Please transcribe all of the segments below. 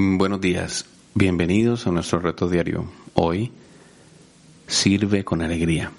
Buenos días, bienvenidos a nuestro reto diario. Hoy, sirve con alegría.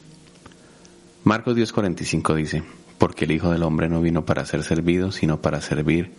Marcos 10:45 dice, porque el Hijo del Hombre no vino para ser servido, sino para servir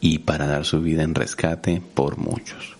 y para dar su vida en rescate por muchos.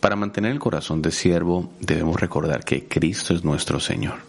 Para mantener el corazón de siervo debemos recordar que Cristo es nuestro Señor.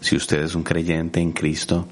Si usted es un creyente en Cristo,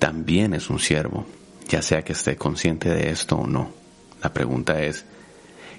también es un siervo, ya sea que esté consciente de esto o no. La pregunta es,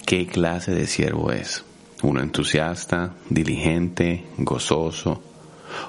¿qué clase de siervo es? ¿Uno entusiasta, diligente, gozoso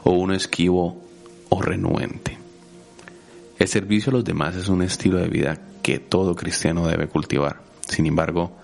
o uno esquivo o renuente? El servicio a los demás es un estilo de vida que todo cristiano debe cultivar. Sin embargo,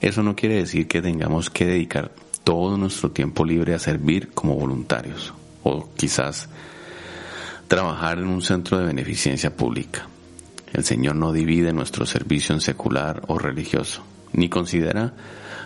eso no quiere decir que tengamos que dedicar todo nuestro tiempo libre a servir como voluntarios o quizás trabajar en un centro de beneficencia pública. El Señor no divide nuestro servicio en secular o religioso, ni considera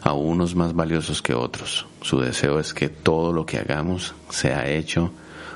a unos más valiosos que otros. Su deseo es que todo lo que hagamos sea hecho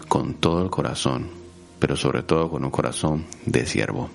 con todo el corazón, pero sobre todo con un corazón de siervo.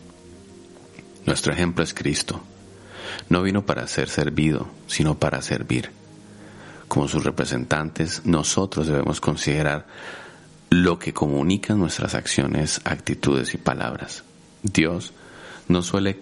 Nuestro ejemplo es Cristo. No vino para ser servido, sino para servir. Como sus representantes, nosotros debemos considerar lo que comunican nuestras acciones, actitudes y palabras. Dios no suele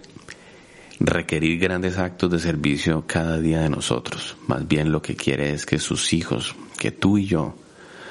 requerir grandes actos de servicio cada día de nosotros. Más bien lo que quiere es que sus hijos, que tú y yo,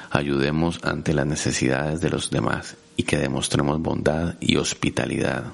ayudemos ante las necesidades de los demás y que demostremos bondad y hospitalidad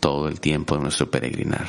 todo el tiempo de nuestro peregrinar.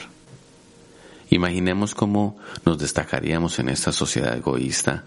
Imaginemos cómo nos destacaríamos en esta sociedad egoísta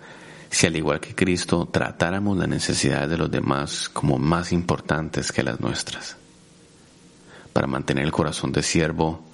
si al igual que Cristo tratáramos las necesidades de los demás como más importantes que las nuestras. Para mantener el corazón de siervo,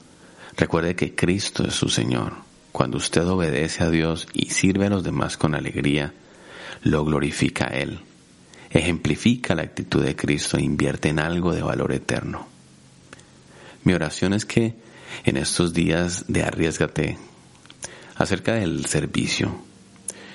recuerde que Cristo es su Señor. Cuando usted obedece a Dios y sirve a los demás con alegría, lo glorifica a Él, ejemplifica la actitud de Cristo e invierte en algo de valor eterno. Mi oración es que en estos días de arriesgate acerca del servicio,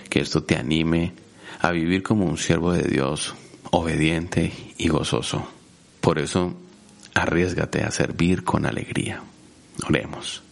que esto te anime a vivir como un siervo de Dios, obediente y gozoso. Por eso, arriesgate a servir con alegría. Oremos.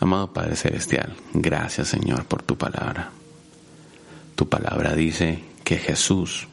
Amado Padre Celestial, gracias Señor por tu palabra. Tu palabra dice que Jesús,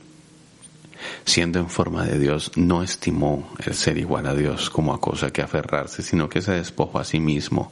siendo en forma de Dios, no estimó el ser igual a Dios como a cosa que aferrarse, sino que se despojó a sí mismo,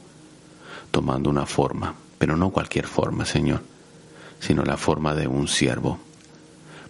tomando una forma, pero no cualquier forma, Señor, sino la forma de un siervo.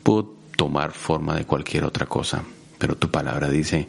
Pudo tomar forma de cualquier otra cosa, pero tu palabra dice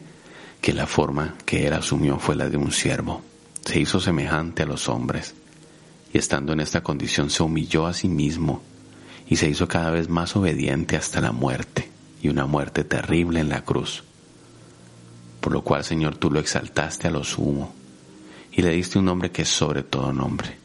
que la forma que él asumió fue la de un siervo. Se hizo semejante a los hombres y estando en esta condición se humilló a sí mismo y se hizo cada vez más obediente hasta la muerte y una muerte terrible en la cruz. Por lo cual, Señor, tú lo exaltaste a lo sumo y le diste un nombre que es sobre todo nombre,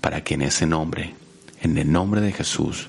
para que en ese nombre en el nombre de Jesús,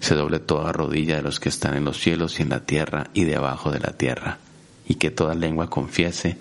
se doble toda rodilla de los que están en los cielos y en la tierra y debajo de la tierra, y que toda lengua confiese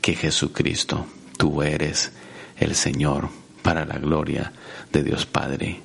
que Jesucristo, tú eres el Señor, para la gloria de Dios Padre.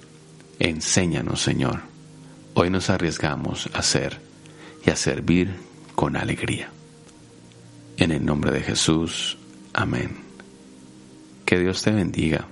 Enséñanos, Señor. Hoy nos arriesgamos a ser y a servir con alegría. En el nombre de Jesús, amén. Que Dios te bendiga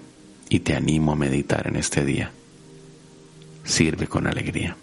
y te animo a meditar en este día sirve con alegría.